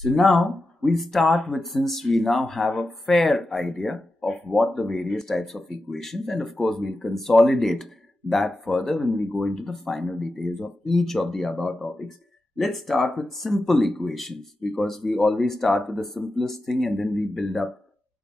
So now we start with since we now have a fair idea of what the various types of equations and of course we'll consolidate that further when we go into the final details of each of the above topics. Let's start with simple equations because we always start with the simplest thing and then we build up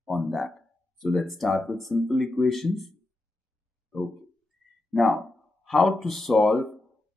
on that. So let's start with simple equations. Okay. Now, how to solve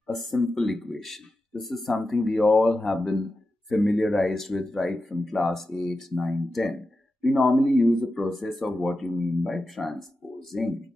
a simple equation? This is something we all have been familiarized with right from class 8, 9, 10. We normally use the process of what you mean by transposing.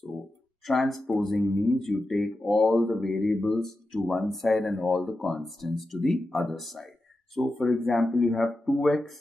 So, transposing means you take all the variables to one side and all the constants to the other side. So, for example, you have 2x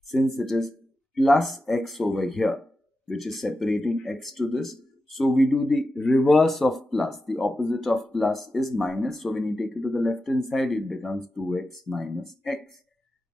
since it is plus x over here, which is separating x to this. So we do the reverse of plus. The opposite of plus is minus. So when you take it to the left hand side, it becomes 2x minus x.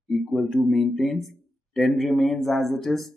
Equal to maintains. 10 remains as it is.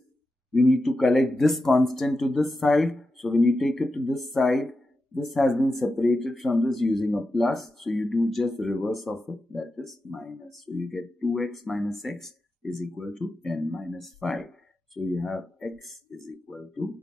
We need to collect this constant to this side. So when you take it to this side, this has been separated from this using a plus. So you do just reverse of it. That is minus. So you get 2x minus x is equal to 10 minus 5. So you have x is equal to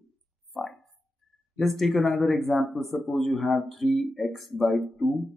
5. Let's take another example. Suppose you have 3x by 2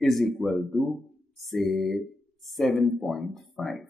is equal to say 7.5.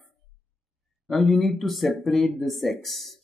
Now you need to separate this x.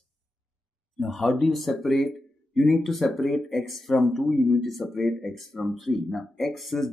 Now how do you separate? You need to separate x from 2. You need to separate x from 3. Now x is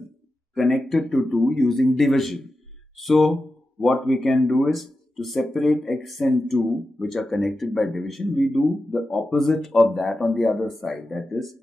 connected to 2 using division. So what we can do is to separate x and 2 which are connected by division we do the opposite of that on the other side. That is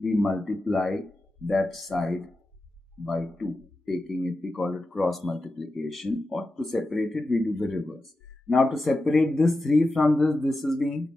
we multiply that side by 2 taking it we call it cross multiplication. Or to separate it we do the reverse. Now to separate this 3 from this this is being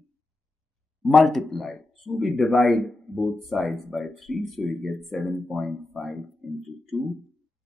multiplied. So we divide both sides by 3 so you get 7.5 into 2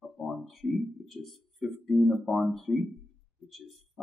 upon 3 which is 15 upon 3 which is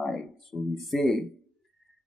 5. So we say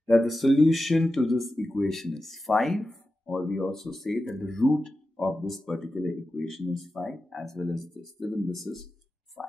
that the solution to this equation is 5 or we also say that the root of this particular equation is 5 as well as this. Then this is 5.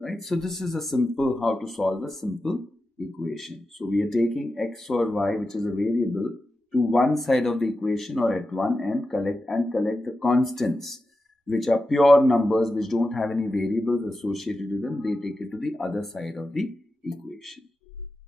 Right. So this is a simple how to solve a simple equation. So we are taking x or y which is a variable to one side of the equation or at one end collect and collect the constants which are pure numbers which don't have any variables associated with them, they take it to the other side of the equation,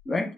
right?